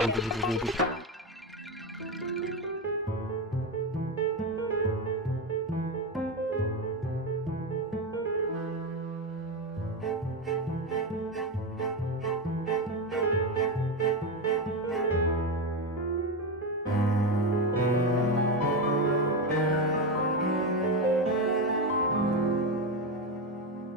angewiesen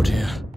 out here.